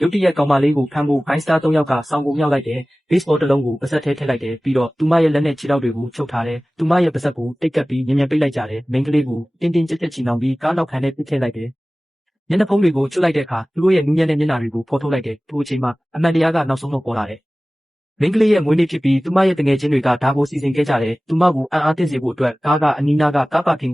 ရုတ်တရက်ကောင်မလေးကိုဖမ်းဖို့ဂိုင်းစတာ၃ယောက်ကစောင်းကိုမြောက်လိုက်တယ်။ baseball တစ်လုံးကိုပါဇက်ထဲထည့်လိုက်တယ်ပြီးတော့သူမရဲ့လက်နဲ့ခြေထောက်တွေကိုချုပ်ထားတယ်။သူမရဲ့ပါဇက်ကိုတိတ်ကပ်ပြီးညံ့ညံ့ပိတ်လိုက်ကြတယ်။မိန်းကလေးကိုတင်းတင်းကြပ်ကြပ်ချီနှောင်ပြီးကားနောက်ခံထဲပစ်ထည့်လိုက်တယ်။မျက်နှာဖုံးတွေကိုချွတ်လိုက်တဲ့အခါသူတို့ရဲ့နူးညံ့တဲ့မျက်နှာတွေကိုဖော်ထုတ်လိုက်တယ်။ထိုအချိန်မှာအမှန်တရားကနောက်ဆုံးတော့ပေါ်လာတယ်။မိန်းကလေးရဲ့မွေးနေ့ဖြစ်ပြီးသူမရဲ့တငယ်ချင်းတွေကဒါကိုစီစဉ်ခဲ့ကြတယ်။သူမကိုအံ့အားသင့်စေဖို့အတွက်ကားကအနီးနားကကားပါကင်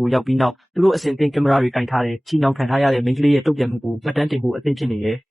ကိုရောက်ပြီးနောက်သူတို့အစဉ်အသင့်ကင်မရာတွေကင်ထားတယ်။ချီနှောင်ခံထားရတဲ့မိန်းကလေးရဲ့တုံ့ပြန်မှုကိုမှတ်တမ်းတင်ဖို့အသင့်ဖြစ်နေတယ်။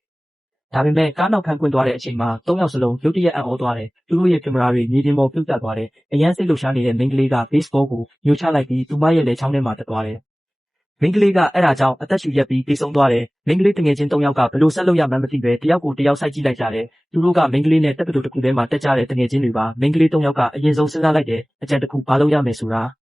ဒါပေမဲ့ကားနောက်ခံကွင့်သွားတဲ့အချိန်မှာ၃ယောက်စလုံးရုတ်တရက်အံ့ဩသွားတယ်။သူတို့ရဲ့ကင်မရာတွေမြေပြင်ပေါ်ပြုတ်ကျသွားတယ်။အရန်စိတ်လှုပ်ရှားနေတဲ့မိန်းကလေးက baseball ကိုညှိုချလိုက်ပြီးသူမရဲ့လက်ချောင်းထဲမှာတက်သွားတယ်။မိန်းကလေးကအဲ့ဒါကြောင့်အသက်ရှူရက်ပြီးပြေဆုံးသွားတယ်။မိန်းကလေးတငယ်ချင်း၃ယောက်ကဘလို့ဆက်လုပ်ရမှန်းမသိပဲတယောက်ကိုတယောက်စိုက်ကြည့်လိုက်ကြတယ်။သူတို့ကမိန်းကလေးနဲ့တက္ကသိုလ်တစ်ခုထဲမှာတက်ကြတဲ့တငယ်ချင်းတွေပါမိန်းကလေး၃ယောက်ကအရင်ဆုံးစဉ်းစားလိုက်တယ်အကြံတစ်ခုဘာလုပ်ရမယ်ဆိုတာ။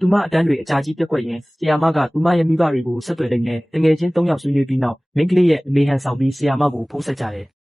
သူမအတန်းတွေအကြာကြီးပြက်ကွက်ရင်ဆီယာမကသူမရဲ့မိဘတွေကိုဆက်သွယ်လိုက်နဲ့တငယ်ချင်း၃ယောက်ဆွေးနွေးပြီးနောက်မိန်းကလေးရဲ့အမေဟန်ဆောင်ပြီးဆီယာမကိုဖုန်းဆက်ကြတယ်။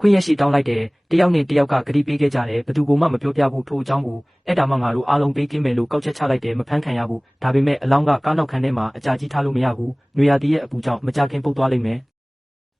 ခွင့်ရရှိတောင်းလိုက်တယ်တယောက်နဲ့တယောက်ကဂရီပေးခဲ့ကြတယ်ဘသူကမှမပြောပြဘူးထိုအကြောင်းကိုအဲ့ဒါမှငါတို့အားလုံးပေးကင်းမယ်လို့ကောက်ချက်ချလိုက်တယ်မဖမ်းခံရဘူးဒါပေမဲ့အလောင်းကကားနောက်ခန်းထဲမှာအကြာကြီးထားလို့မရဘူးနွေရာသီရဲ့အပူကြောင့်မကြခင်ပုတ်သွားလိမ့်မယ်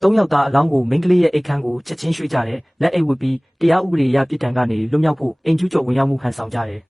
သုံးယောက်သားအလောင်းကိုမိန်းကလေးရဲ့အိတ်ခမ်းကိုချက်ချင်းရွှေ့ကြတယ်လက်အိတ်ဝတ်ပြီးတရားဥပဒေအရပြည်တံကနေလွတ်မြောက်ဖို့အိမ်ကျူးကျော်ဝင်ရောက်မှုဟန်ဆောင်ကြတယ်